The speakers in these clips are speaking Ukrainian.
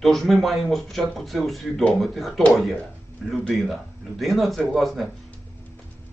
Тож ми маємо спочатку це усвідомити, хто є людина. Людина це, власне,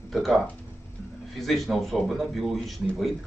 така фізична особина, біологічний вид.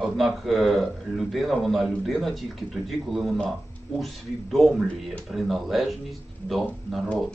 Однак е, людина, вона людина тільки тоді, коли вона усвідомлює приналежність до народу.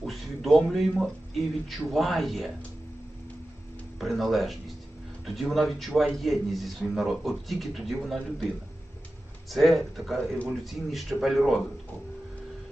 Усвідомлюємо і відчуває приналежність. Тоді вона відчуває єдність зі своїм народом. От тільки тоді вона людина. Це така еволюційний щебель розвитку.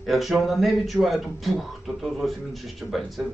Якщо вона не відчуває, то пух, то то зовсім інший щебель. Це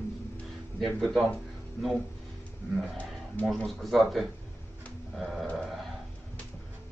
якби там, ну, можна сказати, е,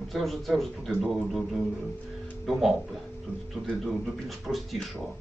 ну це вже це вже туди до, до, до, до мавпи, туди, до, до більш простішого.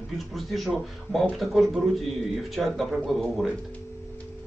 До більш простішого мавп також беруть і, і вчать, наприклад, говорити.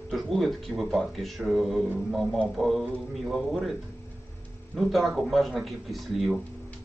Тож були такі випадки, що ма- мавпа вміла говорити. Ну так, обмежена кількість слів.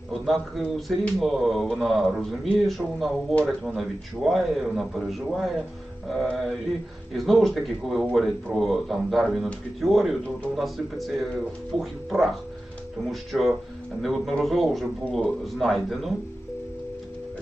Однак е, все рівно вона розуміє, що вона говорить, вона відчуває, вона переживає. Е, І, і знову ж таки, коли говорять про там Дарвіновську теорію, то, то вона сипеться в пух і в прах, тому що неодноразово вже було знайдено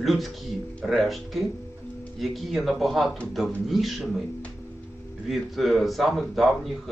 людські рештки, які є набагато давнішими від е, самих давніх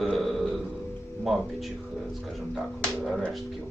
мавпічих, е, скажімо так, рештків.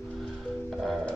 Е,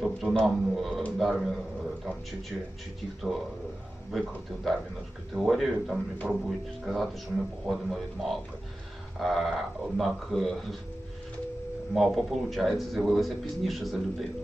Тобто нам е, Дарвін там, чи, чи, чи ті, хто викрутив Дарвіновську теорію, там і пробують сказати, що ми походимо від мавпи. Однак мавпа, виходить, з'явилася пізніше за людину.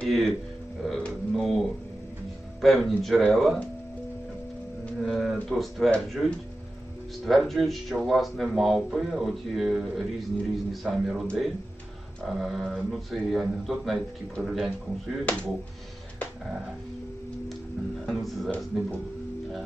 І ну, певні джерела то стверджують, стверджують, що власне мавпи, оті різні різні самі роди. е, Ну, це і анекдот навіть такий про Радянському Союзі був. Е, Ну, це зараз не буду. Е,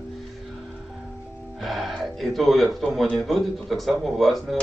І то, як в тому анекдоті, то так само власне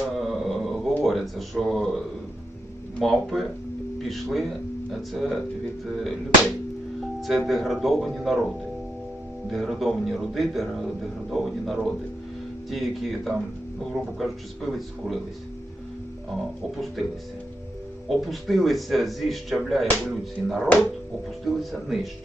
говориться, що мавпи пішли це від людей. Це деградовані народи. Деградовані роди, деградовані народи. Ті, які там, ну, грубо кажучи, спились, скурились, опустилися. Опустилися зі щабля еволюції народ, опустилися нижче.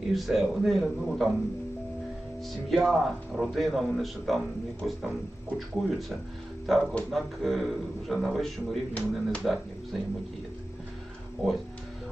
І все. Вони, ну там, сім'я, родина, вони ще там якось там кучкуються. Так, однак е, вже на вищому рівні вони не здатні взаємодіяти. Ось.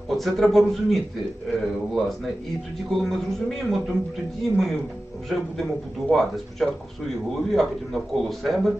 Оце треба розуміти, е, власне. І тоді, коли ми зрозуміємо, то тоді ми вже будемо будувати спочатку в своїй голові, а потім навколо себе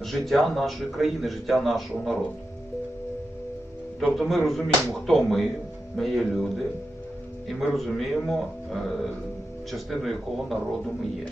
життя нашої країни, життя нашого народу. Тобто ми розуміємо, хто ми, ми є люди, і ми розуміємо, е, частиною якого народу ми є.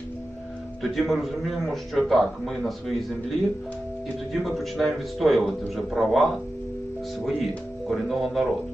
Тоді ми розуміємо, що так, ми на своїй землі, і тоді ми починаємо відстоювати вже права свої корінного народу.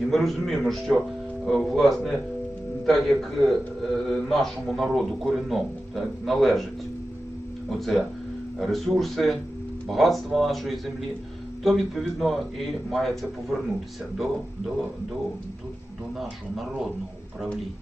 І ми розуміємо, що е, власне, так як е, е, нашому народу корінному так, належить оце ресурси, багатство нашої землі, то відповідно і має це повернутися до, до, до, до, до нашого народного управління.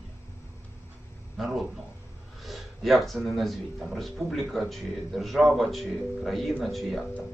Народного. Як це не назвіть, там республіка, чи держава, чи країна, чи як там.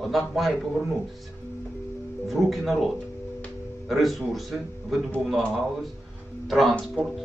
Однак має повернутися в руки народу. Ресурси, видобувна галузь, транспорт.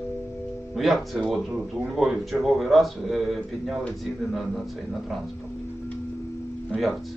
Ну як це? От, от у Львові в черговий раз е, підняли ціни на, на цей на транспорт. Ну як це?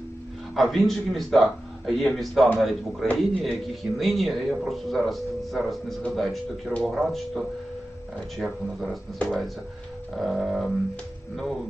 А в інших містах є міста навіть в Україні, яких і нині, я просто зараз, зараз не згадаю, чи то Кіровоград, чи то е, чи як воно зараз називається. Ем, ну,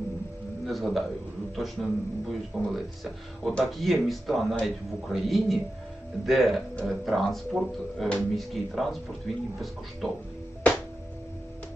не згадаю, точно боюсь помилитися. Однак є міста навіть в Україні, де е, транспорт, е, міський транспорт, він безкоштовний.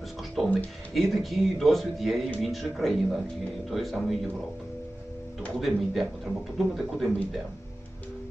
Безкоштовний. І такий досвід є і в інших країнах, і тої самої Європи. То куди ми йдемо? Треба подумати, куди ми йдемо.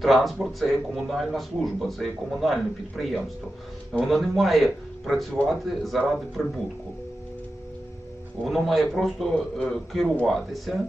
Транспорт це є комунальна служба, це є комунальне підприємство. Воно не має працювати заради прибутку. Воно має просто е, керуватися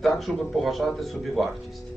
так, щоб погашати собівартість.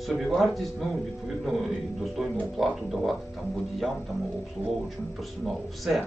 Собівартість, ну, відповідно, і достойну оплату давати там водіям, там, обслуговуючому персоналу. Все.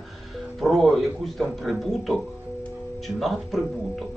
Про якусь там прибуток чи надприбуток,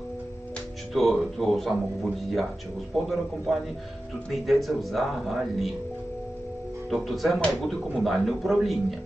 чи то, того самого водія, чи господара компанії, тут не йдеться взагалі. Тобто це має бути комунальне управління,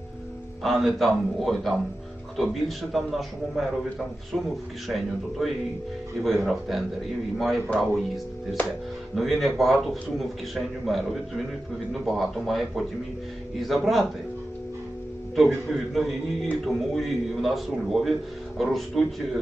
а не там, ой, там, хто більше там нашому мерові там всунув в кишеню, то той і, і виграв тендер, і, і має право їздити. Все. Ну він як багато всунув в кишеню мерові, то він відповідно багато має потім і, і забрати. То відповідно і, і тому і в нас у Львові ростуть, е,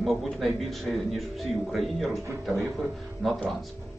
мабуть, найбільше, ніж в всій Україні, ростуть тарифи на транспорт.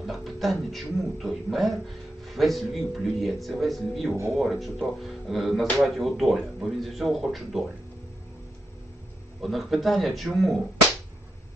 Однак питання, чому той мер весь Львів плюється, весь Львів говорить, що то е, називають його доля, бо він зі всього хоче долю. Однак питання, чому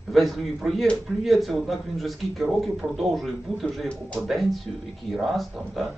весь Львів плюється, однак він вже скільки років продовжує бути вже яку каденцію, який раз там, так?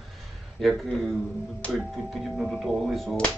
як е, той подібно до того лисого е,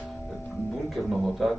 бункерного, так?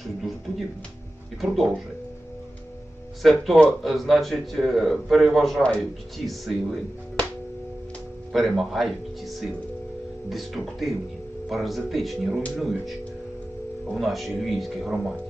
щось дуже подібне. І продовжує. Себто, е, значить, е, переважають ті сили, перемагають ті сили, деструктивні, паразитичні, руйнуючі в нашій львівській громаді.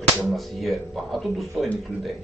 Хоча в нас є багато достойних людей,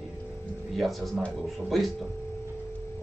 я це знаю особисто.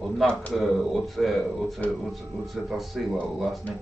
Однак е, оце, оце, оце, оце та сила, власне,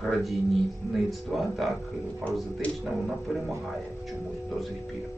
крадійництва, так, паразитична, вона перемагає чомусь до сих пір.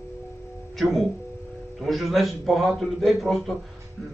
Чому? Тому що, значить, багато людей просто,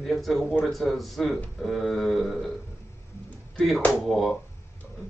як це говориться, з е, тихого,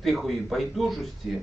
тихої байдужості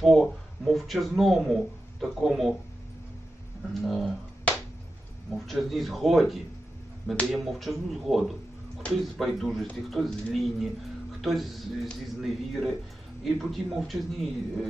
по мовчазному такому е, мовчазній згоді. Ми даємо мовчазну згоду. Хтось з байдужості, хтось з ліні, хтось зі зневіри. І по тій мовчазній е,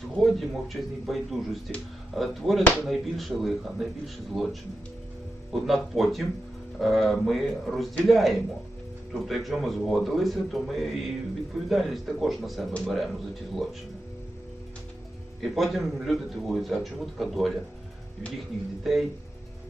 згоді, мовчазній байдужості е, творяться найбільше лиха, найбільше злочини. Однак потім е, ми розділяємо. Тобто, якщо ми згодилися, то ми і відповідальність також на себе беремо за ті злочини. І потім люди дивуються, а чому така доля? В їхніх дітей,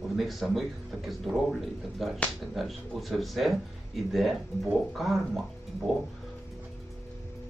в них самих таке здоров'я і так далі. і так далі. Оце все іде, бо карма, бо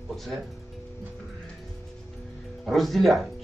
оце розділяють.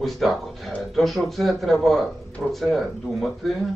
Ось так от. Е, То, що це треба про це думати,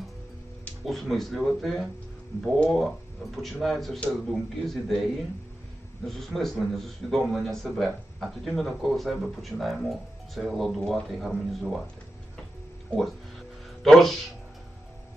усмислювати, бо починається все з думки, з ідеї, з усмислення, з усвідомлення себе. А тоді ми навколо себе починаємо це ладувати і гармонізувати. Ось. Тож,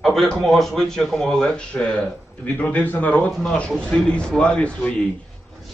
аби якомога швидше, якомога легше відродився народ наш у силі і славі своїй,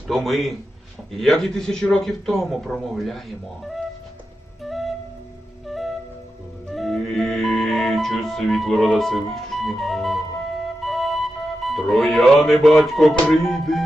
то ми, як і тисячі років тому, промовляємо. Кличу світло рода Всевишнього, Трояни батько прийди,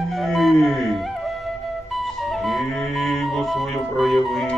силу свою прояви,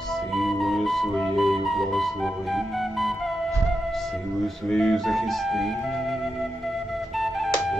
силою своєю благослови, силою своєю захисти.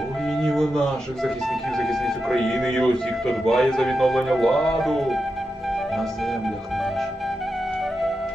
Воїнів наших захисників, захисниць України і усіх, хто дбає за відновлення ладу на землях наших,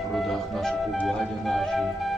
в родах наших у владі нашій.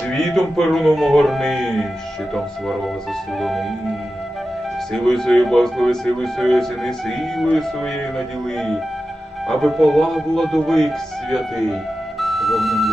Світом перуном огорни, щитом сварога засолони, силою своєю благослови, силою своєю осяни, силою своєю наділи, аби полагала до вик святий, вогнем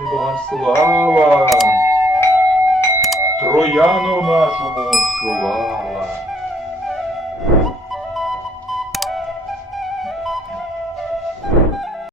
рідним богам, слава! Трояну нашому слава!